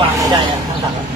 วางไม่ได้อะถ้าตัดอะ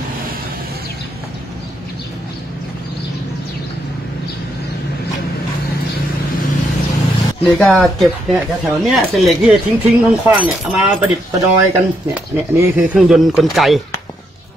นี่ก็เก็บเนี่ยแถวๆเนี้ยเป็นเหล็กที่ทิ้งทิ้งๆคว้างๆเนี่ยเอามาประดิษฐ์ประดอยกันเนี่ยเนี่ยนี่คือเครื่องยนต์กลไก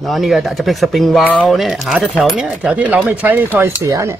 เนาะนี่ก็จะเป็นสปริงวาลวเนี่ยหาแถวๆเนี้ยแถวที่เราไม่ใช้ทอยเสียเนี่ย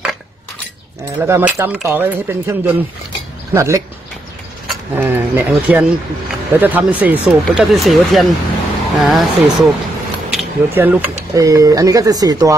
แล้วก็มาจำต่อไปให้เป็นเครื่องยนต์ขนาดเล็กเนี่ยหัวเทียนเดี๋ยวจะทำเป็นสี่สูบแล้วก็เป็นสี่หัวเทียนอ่าสี่สูบ หัวเทียนลูกเอออันนี้ก็จะสี่ตัว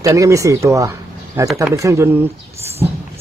แต่อันนี้ก็มีสี่ตัวจะทำเป็นเครื่องยนต์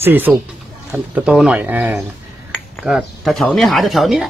สี่สูบทำโตหน่อยอ่าก็แถวๆเนี้ยหาแถวๆเนี้ย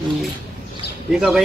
อืมนี่ก็ไป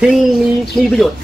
ทิ้งมีมีประโยชน์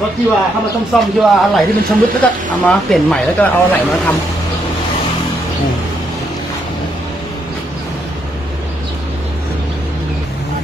รถที่ว่าเขามาต้องซ่อมที่ว่าอะไรที่มันชำรุดแล้วก็เอามาเปลี่ยนใหม่แล้วก็เอาอะไรมาทำอืม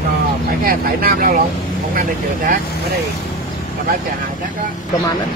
ก็ไป แค่สายน้ำแล้วลองของนั่นได้เจอแจ็คไม่ได้สบายใจหายแจ็คก็ประมาณนั้น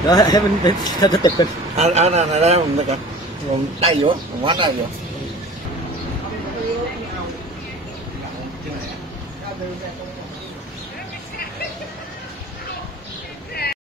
เดี๋ยวให้มันเป็นสเต็ปกันอันอันนั้นอะไรผมนะครับผมได้อยู่ผมว่าได้อยู่